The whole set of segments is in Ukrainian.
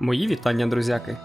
Мої вітання, друзяки.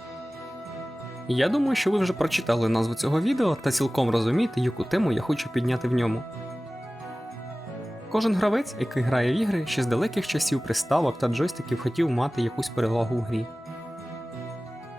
Я думаю, що ви вже прочитали назву цього відео та цілком розумієте, яку тему я хочу підняти в ньому. Кожен гравець, який грає в ігри, ще з далеких часів приставок та джойстиків хотів мати якусь перевагу в грі.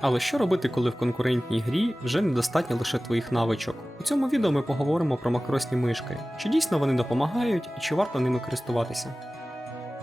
Але що робити, коли в конкурентній грі вже недостатньо лише твоїх навичок? У цьому відео ми поговоримо про макросні мишки, чи дійсно вони допомагають і чи варто ними користуватися.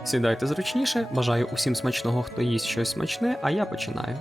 Сідайте зручніше, бажаю усім смачного, хто їсть щось смачне, а я починаю.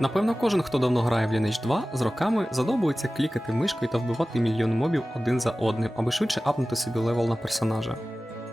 Напевно, кожен, хто давно грає в Lineage 2, з роками задобується клікати мишкою та вбивати мільйон мобів один за одним, аби швидше апнути собі левел на персонажа.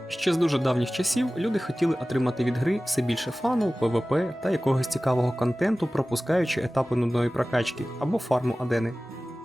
Ще з дуже давніх часів люди хотіли отримати від гри все більше фану, ПВП та якогось цікавого контенту, пропускаючи етапи нудної прокачки або фарму адени.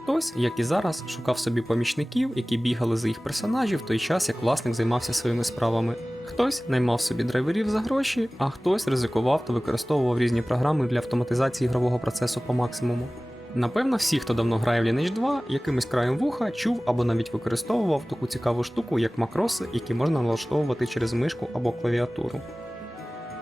Хтось, як і зараз, шукав собі помічників, які бігали за їх персонажів в той час, як власник займався своїми справами. Хтось наймав собі драйверів за гроші, а хтось ризикував та використовував різні програми для автоматизації ігрового процесу по максимуму. Напевно, всі, хто давно грає в Lineage 2, якимось краєм вуха чув або навіть використовував таку цікаву штуку, як макроси, які можна налаштовувати через мишку або клавіатуру.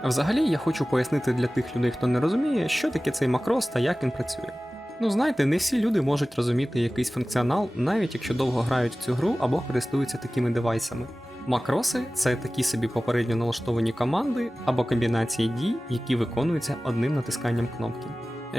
Взагалі, я хочу пояснити для тих людей, хто не розуміє, що таке цей макрос та як він працює. Ну знаєте, не всі люди можуть розуміти якийсь функціонал, навіть якщо довго грають в цю гру або користуються такими девайсами. Макроси це такі собі попередньо налаштовані команди або комбінації дій, які виконуються одним натисканням кнопки.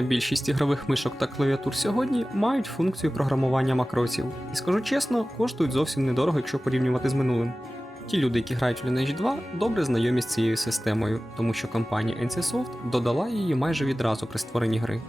Більшість ігрових мишок та клавіатур сьогодні мають функцію програмування макросів, і скажу чесно, коштують зовсім недорого, якщо порівнювати з минулим. Ті люди, які грають в Lineage 2, добре знайомі з цією системою, тому що компанія NCSoft додала її майже відразу при створенні гри.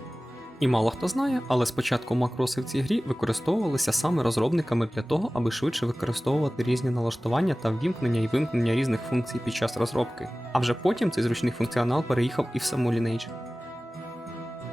І мало хто знає, але спочатку макроси в цій грі використовувалися саме розробниками для того, аби швидше використовувати різні налаштування та ввімкнення і вимкнення різних функцій під час розробки. А вже потім цей зручний функціонал переїхав і в саму Lineage.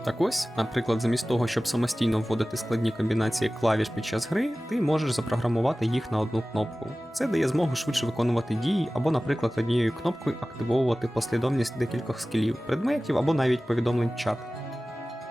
Так ось, наприклад, замість того, щоб самостійно вводити складні комбінації клавіш під час гри, ти можеш запрограмувати їх на одну кнопку. Це дає змогу швидше виконувати дії, або, наприклад, однією кнопкою активовувати послідовність декількох скілів, предметів або навіть повідомлень в чат.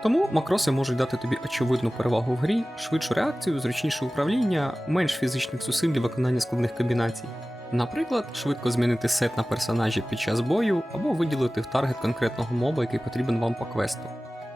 Тому макроси можуть дати тобі очевидну перевагу в грі, швидшу реакцію, зручніше управління, менш фізичних зусиль для виконання складних комбінацій. Наприклад, швидко змінити сет на персонажі під час бою або виділити в таргет конкретного моба, який потрібен вам по квесту.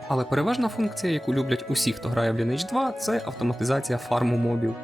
Але переважна функція, яку люблять усі, хто грає в Lineage 2, це автоматизація фарму мобів.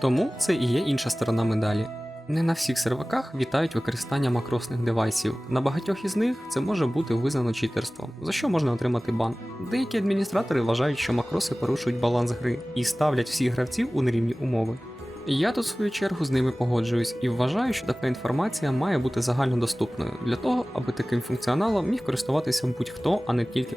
Тому це і є інша сторона медалі. Не на всіх серваках вітають використання макросних девайсів. На багатьох із них це може бути визнано читерством, за що можна отримати бан. Деякі адміністратори вважають, що макроси порушують баланс гри і ставлять всіх гравців у нерівні умови. Я тут в свою чергу з ними погоджуюсь і вважаю, що така інформація має бути загальнодоступною для того, аби таким функціоналом міг користуватися будь-хто, а не тільки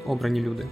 обрані люди.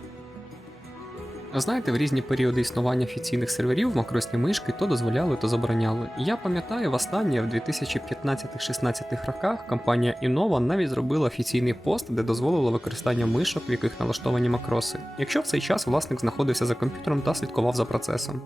Знаєте, в різні періоди існування офіційних серверів макросні мишки то дозволяли, то забороняли. Я пам'ятаю, востаннє в 2015-16 роках компанія Innova навіть зробила офіційний пост, де дозволила використання мишок, в яких налаштовані макроси, якщо в цей час власник знаходився за комп'ютером та слідкував за процесом.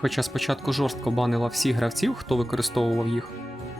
Хоча спочатку жорстко банила всіх гравців, хто використовував їх.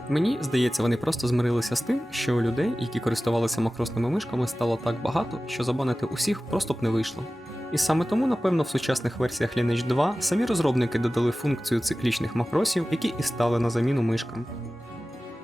Мені здається, вони просто змирилися з тим, що у людей, які користувалися макросними мишками, стало так багато, що забанити усіх просто б не вийшло. І саме тому, напевно, в сучасних версіях Lineage 2 самі розробники додали функцію циклічних макросів, які і стали на заміну мишкам.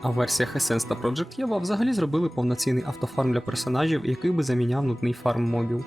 А в версіях Essence та Project Eva взагалі зробили повноцінний автофарм для персонажів, який би заміняв нудний фарм мобів.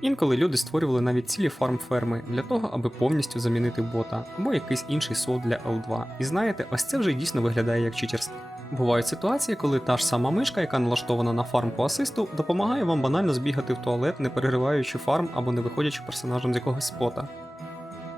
Інколи люди створювали навіть цілі фарм-ферми для того, аби повністю замінити бота або якийсь інший сол для L2. І знаєте, ось це вже дійсно виглядає як читерство. Бувають ситуації, коли та ж сама мишка, яка налаштована на фарм по асисту, допомагає вам банально збігати в туалет, не перериваючи фарм або не виходячи персонажем з якогось спота.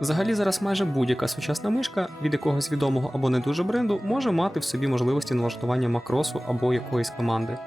Взагалі зараз майже будь-яка сучасна мишка від якогось відомого або не дуже бренду може мати в собі можливості налаштування макросу або якоїсь команди.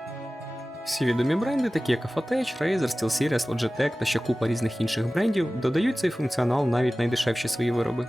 Всі відомі бренди, такі як Afatech, Razer, SteelSeries, Logitech та ще купа різних інших брендів, додають цей функціонал навіть найдешевші свої вироби.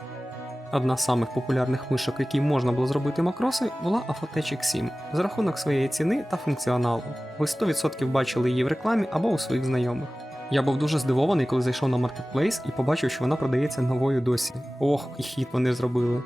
Одна з самих популярних мишок, які можна було зробити макроси, була Afatech X7 за рахунок своєї ціни та функціоналу. Ви 100% бачили її в рекламі або у своїх знайомих. Я був дуже здивований, коли зайшов на маркетплейс і побачив, що вона продається новою досі. Ох, і хіт вони зробили.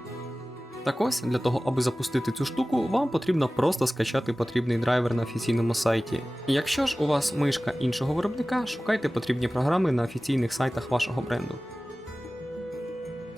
Так ось, для того, аби запустити цю штуку, вам потрібно просто скачати потрібний драйвер на офіційному сайті. Якщо ж у вас мишка іншого виробника, шукайте потрібні програми на офіційних сайтах вашого бренду.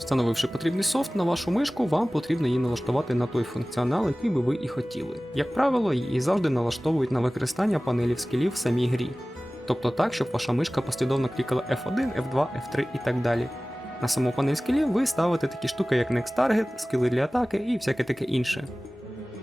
Встановивши потрібний софт на вашу мишку, вам потрібно її налаштувати на той функціонал, який би ви і хотіли. Як правило, її завжди налаштовують на використання панелів скілів в самій грі. Тобто так, щоб ваша мишка послідовно клікала F1, F2, F3 і так далі. На саму панель скілів ви ставите такі штуки, як Next Target, скіли для атаки і всяке таке інше.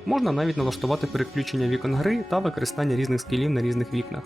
Можна навіть налаштувати переключення вікон гри та використання різних скілів на різних вікнах.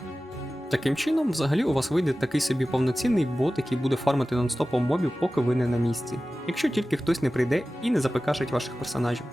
Таким чином, взагалі у вас вийде такий собі повноцінний бот, який буде фармити нонстопом мобів, поки ви не на місці, якщо тільки хтось не прийде і не запекашить ваших персонажів.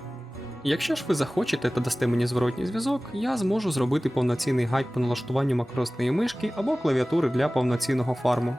Якщо ж ви захочете та дасте мені зворотній зв'язок, я зможу зробити повноцінний гайд по налаштуванню макросної мишки або клавіатури для повноцінного фарму.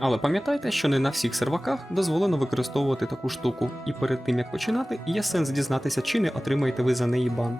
Але пам'ятайте, що не на всіх серваках дозволено використовувати таку штуку, і перед тим як починати, є сенс дізнатися, чи не отримаєте ви за неї бан.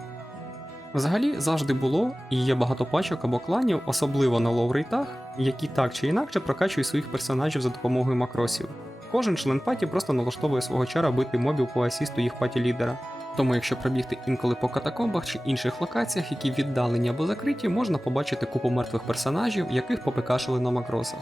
Взагалі завжди було і є багато пачок або кланів, особливо на лоу-рейтах, які так чи інакше прокачують своїх персонажів за допомогою макросів. Кожен член паті просто налаштовує свого чара бити мобів по асісту їх паті лідера. Тому якщо пробігти інколи по катакомбах чи інших локаціях, які віддалені або закриті, можна побачити купу мертвих персонажів, яких попекашили на макросах.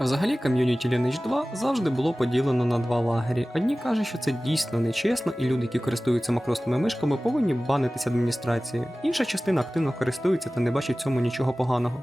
Взагалі, ком'юніті Lineage 2 завжди було поділено на два лагері. Одні кажуть, що це дійсно нечесно, і люди, які користуються макросними мишками, повинні банитися адміністрацією. Інша частина активно користується та не бачить цьому нічого поганого.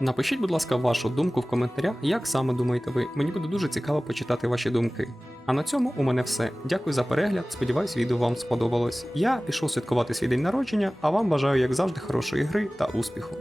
Напишіть, будь ласка, вашу думку в коментарях, як саме думаєте ви. Мені буде дуже цікаво почитати ваші думки. А на цьому у мене все. Дякую за перегляд. Сподіваюсь, відео вам сподобалось. Я пішов святкувати свій день народження, а вам бажаю, як завжди, хорошої гри та успіху.